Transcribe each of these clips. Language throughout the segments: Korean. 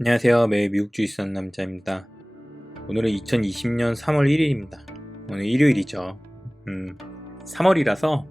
안녕하세요. 매일 미국주의 쓰는 남자입니다. 오늘은 2020년 3월 1일입니다. 오늘 일요일이죠. 음, 3월이라서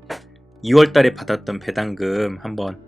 2월 달에 받았던 배당금 한번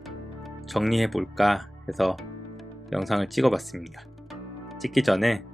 정리해 볼까 해서 영상을 찍어 봤습니다. 찍기 전에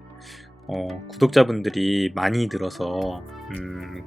어, 구독자분들이 많이 들어서 음,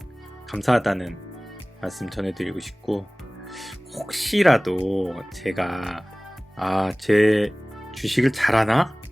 감사하다는 말씀 전해드리고 싶고 혹시라도 제가 아, 제 주식을 잘하나?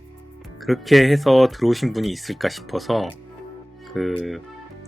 그렇게 해서 들어오신 분이 있을까 싶어서 그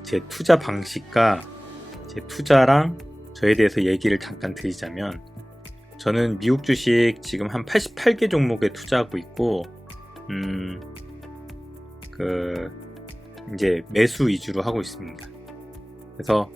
제 투자 방식과 제 투자랑 저에 대해서 얘기를 잠깐 드리자면 저는 미국 주식 지금 한 88개 종목에 투자하고 있고 음 그 이제 매수 위주로 하고 있습니다. 그래서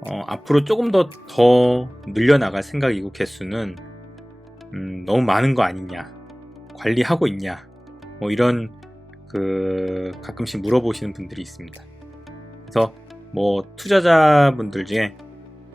어, 앞으로 조금 더 더 늘려나갈 생각이고 개수는 음, 너무 많은 거 아니냐 관리하고 있냐 뭐 이런 그 가끔씩 물어보시는 분들이 있습니다. 그래서 뭐 투자자분들 중에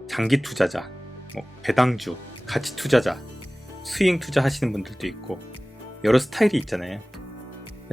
장기 투자자, 뭐 배당주, 가치 투자자, 스윙 투자 하시는 분들도 있고 여러 스타일이 있잖아요.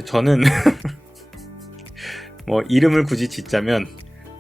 저는 뭐 이름을 굳이 짓자면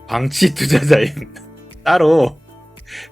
방치 투자자입니다. 따로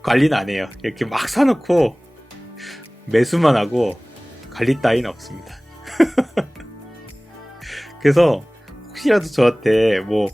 관리는 안 해요. 이렇게 막 사놓고 매수만 하고 관리 따위는 없습니다. 그래서 혹시라도 저한테 뭐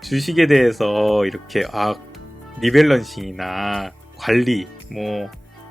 주식에 대해서 이렇게 아 리밸런싱이나 관리 뭐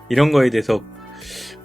이런 거에 대해서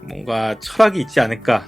뭔가 철학이 있지 않을까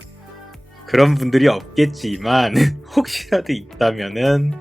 그런 분들이 없겠지만 혹시라도 있다면은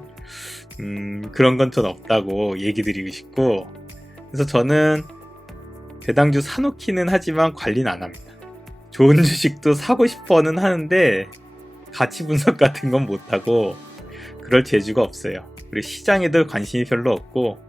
음 그런 건 전 없다고 얘기 드리고 싶고 그래서 저는 배당주 사놓기는 하지만 관리는 안 합니다. 좋은 주식도 사고 싶어는 하는데 가치 분석 같은 건 못하고 그럴 재주가 없어요. 그리고 시장에도 관심이 별로 없고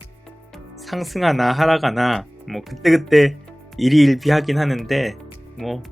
상승하나 하락하나 뭐 그때그때 일희일비하긴 하는데 뭐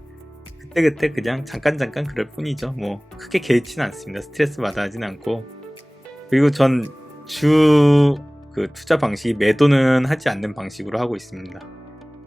그때그때 그냥 잠깐 잠깐 그럴 뿐이죠. 뭐 크게 개의치는 않습니다. 스트레스 받아 하진 않고 그리고 전 주 그 투자 방식이 매도는 하지 않는 방식으로 하고 있습니다.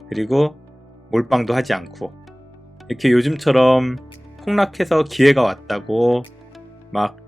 그리고 몰빵도 하지 않고 이렇게 요즘처럼 폭락해서 기회가 왔다고 막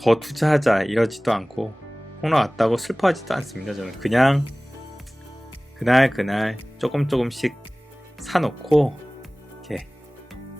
더 투자하자 이러지도 않고 폭락 왔다고 슬퍼하지도 않습니다. 저는 그냥 그날 그날 조금 조금씩 사놓고 이렇게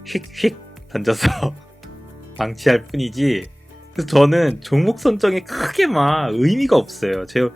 휙휙 던져서 방치할 뿐이지. 그래서 저는 종목 선정에 크게 막 의미가 없어요. 제가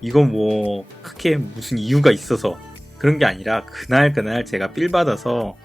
이거 뭐 크게 무슨 이유가 있어서 그런 게 아니라 그날 그날 제가 필 받아서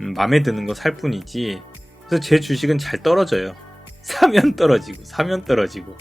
음, 마음에 드는 거 살 뿐이지. 그래서 제 주식은 잘 떨어져요. 사면 떨어지고, 사면 떨어지고.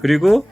그리고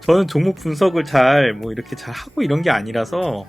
저는 종목 분석을 잘, 뭐 이렇게 잘 하고 이런 게 아니라서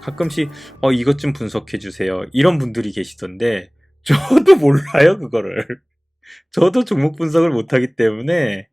가끔씩, 어, 이것 좀 분석해 주세요. 이런 분들이 계시던데, 저도 몰라요, 그거를. 저도 종목 분석을 못하기 때문에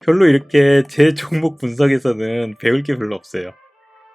별로 이렇게 제 종목 분석에서는 배울 게 별로 없어요.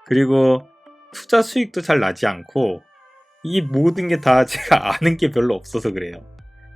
그리고 투자 수익도 잘 나지 않고, 이 모든 게 다 제가 아는 게 별로 없어서 그래요.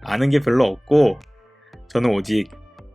아는 게 별로 없고 저는 오직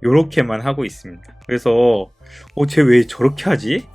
요렇게만 하고 있습니다. 그래서 어, 쟤 왜 저렇게 하지?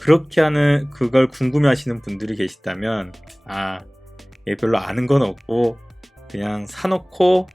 그렇게 하는 그걸 궁금해 하시는 분들이 계시다면 아, 얘 별로 아는 건 없고 그냥 사놓고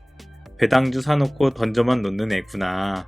배당주 사놓고 던져만 놓는 애구나.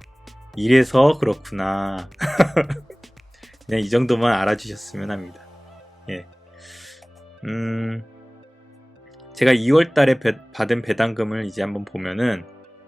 이래서 그렇구나. 그냥 이 정도만 알아주셨으면 합니다. 예. 음, 제가 2월 달에 배- 받은 배당금을 이제 한번 보면은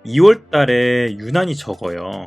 2월 달에 유난히 적어요.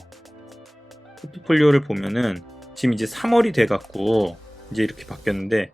포트폴리오를 보면은 지금 이제 3월이 돼갖고 이제 이렇게 바뀌었는데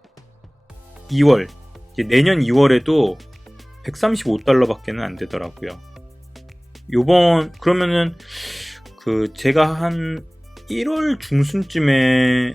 2월, 이제 내년 2월에도 135달러밖에는 안 되더라고요. 요번, 그러면은 그 제가 한 1월 중순쯤에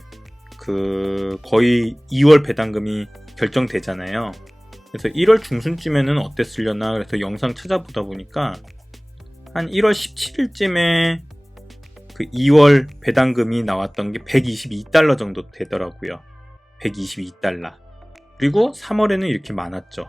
그 거의 2월 배당금이 결정되잖아요. 그래서 1월 중순쯤에는 어땠으려나 그래서 영상 찾아보다 보니까 한 1월 17일쯤에 그 2월 배당금이 나왔던 게 122달러 정도 되더라고요. 122달러. 그리고 3월에는 이렇게 많았죠.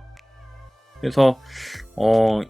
그래서 어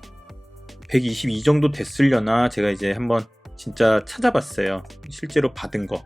122 정도 됐으려나 제가 이제 한번 진짜 찾아봤어요. 실제로 받은 거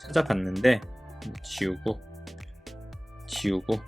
찾아봤는데 지우고 지우고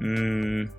음,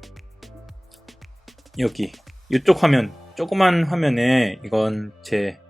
여기 이쪽 화면 조그만 화면에 이건 제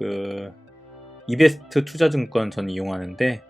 그 이베스트 투자증권 전 이용하는데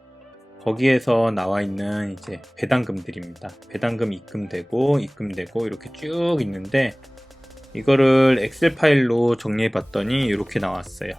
거기에서 나와 있는 이제 배당금들입니다. 배당금 입금되고 입금되고 이렇게 쭉 있는데 이거를 엑셀 파일로 정리해 봤더니 이렇게 나왔어요.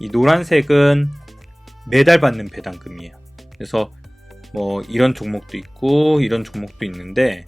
이 노란색은 매달 받는 배당금이에요. 그래서 뭐 이런 종목도 있고 이런 종목도 있는데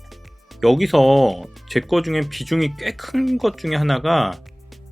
여기서 제 거 중에 비중이 꽤 큰 것 중에 하나가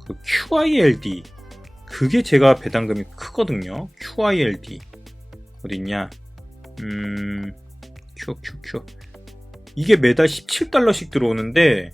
그 QILD 그게 제가 배당금이 크거든요. QILD 어딨냐? 음 QQQ 이게 매달 17달러씩 들어오는데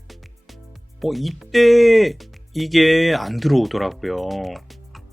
어 이때 이게 안 들어오더라고요.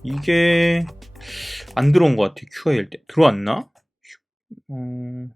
이게 안 들어온 것 같아요. QILD 들어왔나? 음,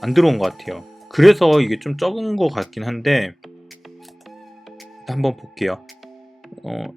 안 들어온 것 같아요. 그래서 이게 좀 적은 것 같긴 한데 한번 볼게요. 어,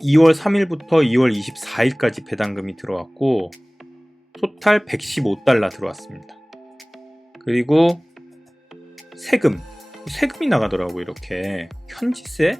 2월 3일부터 2월 24일까지 배당금이 들어왔고 토탈 115달러 들어왔습니다. 그리고 세금 세금이 나가더라고 이렇게 현지세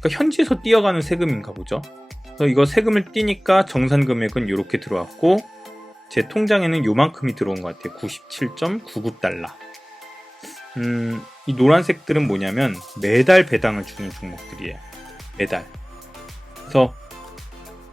그러니까 현지에서 띄어가는 세금인가 보죠. 그래서 이거 세금을 띄니까 정산 금액은 이렇게 들어왔고 제 통장에는 요만큼이 들어온 것 같아요. 97.99달러. 음, 이 노란색들은 뭐냐면 매달 배당을 주는 종목들이에요. 매달. 그래서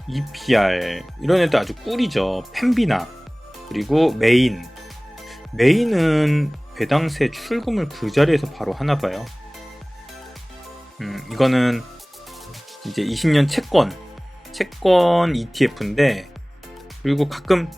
EPR 이런 애들 아주 꿀이죠. 펜비나 그리고 메인. 메인은 배당세 출금을 그 자리에서 바로 하나 봐요. 음, 이거는 이제 20년 채권, 채권 ETF인데, 그리고 가끔,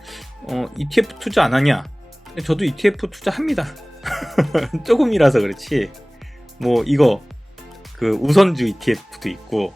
어, ETF 투자 안 하냐? 저도 ETF 투자합니다. 조금이라서 그렇지. 뭐, 이거, 그 우선주 ETF도 있고,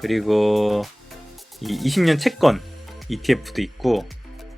그리고 이 20년 채권 ETF도 있고,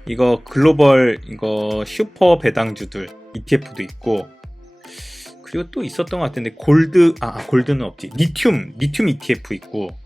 이거 글로벌, 이거 슈퍼 배당주들 ETF도 있고, 그리고 또 있었던 것 같은데 골드 아 골드는 없지 리튬 리튬 ETF 있고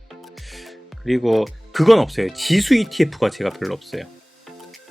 그리고 그건 없어요 지수 ETF가 제가 별로 없어요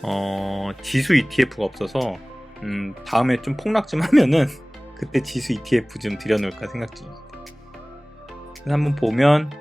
어 지수 ETF가 없어서 음 다음에 좀 폭락 좀 하면은 그때 지수 ETF 좀 들여놓을까 생각 중입니다 한번 보면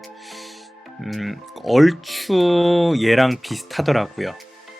음 얼추 얘랑 비슷하더라고요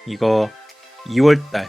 이거 2월달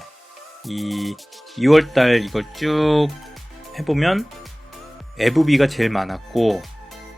이 2월달 이걸 쭉 해보면 에브비가 제일 많았고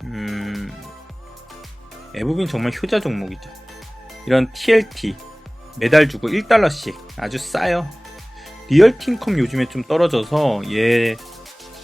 음, 에브비는 정말 효자 종목이죠. 이런 TLT 매달 주고 1달러씩 아주 싸요. 리얼틴컴 요즘에 좀 떨어져서 얘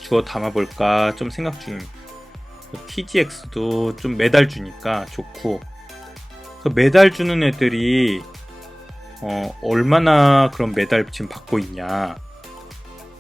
주어 담아볼까 좀 생각 중입니다. TGX도 좀 매달 주니까 좋고 매달 주는 애들이 어, 얼마나 그런 매달 지금 받고 있냐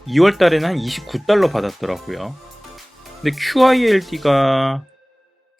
2월 달에는 한 29달러 받았더라고요. 근데 QILD가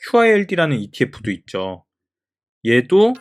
QILD라는 ETF도 있죠. 얘도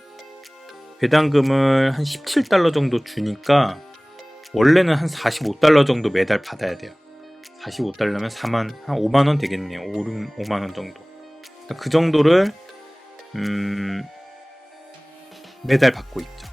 배당금을 한 17달러 정도 주니까 원래는 한 45달러 정도 매달 받아야 돼요. 45달러면 4만 한 5만 원 되겠네요. 5, 5만 원 정도. 그러니까 그 정도를 음, 매달 받고 있죠.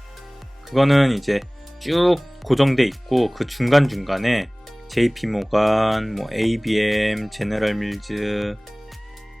그거는 이제 쭉 고정돼 있고 그 중간 중간에 JP 모간, 뭐 ABM, 제너럴 밀즈,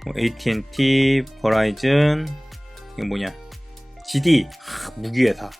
뭐 AT&T, 버라이즌, 이거 뭐냐? GD 하, 무기회사.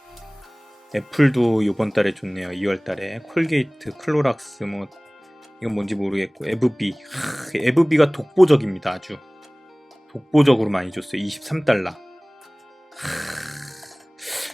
애플도 이번 달에 좋네요. 2월 달에 콜게이트, 클로락스 뭐 이건 뭔지 모르겠고 에브비. 하, 에브비가 독보적입니다. 아주 독보적으로 많이 줬어요. 23달러.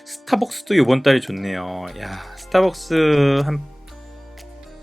스타벅스도 이번 달에 좋네요. 야, 스타벅스 한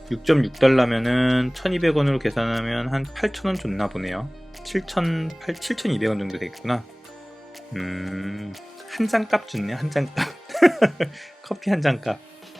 6.6달러면은 1200원으로 계산하면 한 8,000원 줬나 보네요. 7,000, 7,200원 정도 되겠구나. 음, 한 장값 줬네, 한장 값. 커피 한 장 값.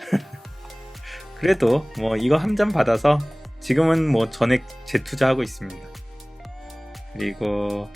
그래도 뭐 이거 한 잔 받아서 지금은 뭐 전액 재투자하고 있습니다. 그리고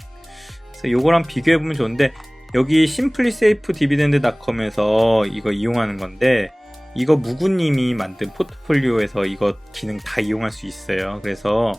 요거랑 비교해보면 좋은데 여기 심플리 세이프 디비덴드닷컴에서 이거 이용하는 건데 이거 무구님이 만든 포트폴리오에서 이거 기능 다 이용할 수 있어요. 그래서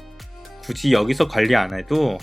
굳이 여기서 관리 안 해도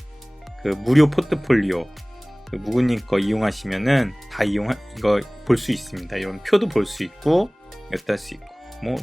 그 무료 포트폴리오 그 무구님 거 이용하시면은 다 이용 이거 볼 수 있습니다. 이런 표도 볼 수 있고 여기다 할수 있고 뭐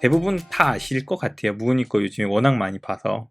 대부분 다 아실 것 같아요. 무구님 거 요즘에 워낙 많이 봐서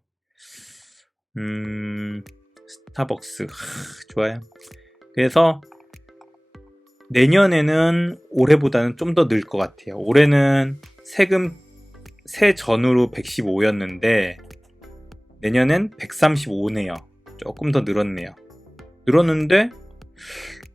음 스타벅스 하, 좋아요. 그래서 내년에는 올해보다는 좀 더 늘 것 같아요. 올해는 세금 세 전후로 115였는데 내년엔 135네요. 조금 더 늘었네요. 늘었는데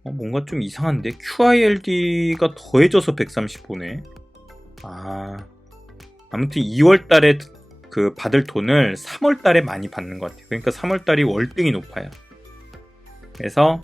어, 뭔가 좀 이상한데 QILD가 더해져서 135네. 아 아무튼 2월 달에 그 받을 돈을 3월 달에 많이 받는 것 같아요. 그러니까 3월 달이 월등히 높아요. 그래서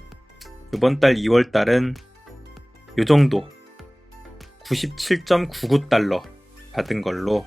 이번 달 2월 달은 요 정도 97.99달러 받은 걸로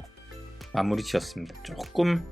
마무리 지었습니다. 조금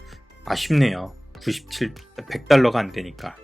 아쉽네요. 97, 100달러가 안 되니까.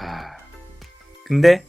아, 근데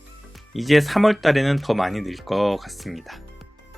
이제 3월 달에는 더 많이 늘 것 같습니다.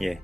예,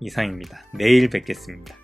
이상입니다. 내일 뵙겠습니다.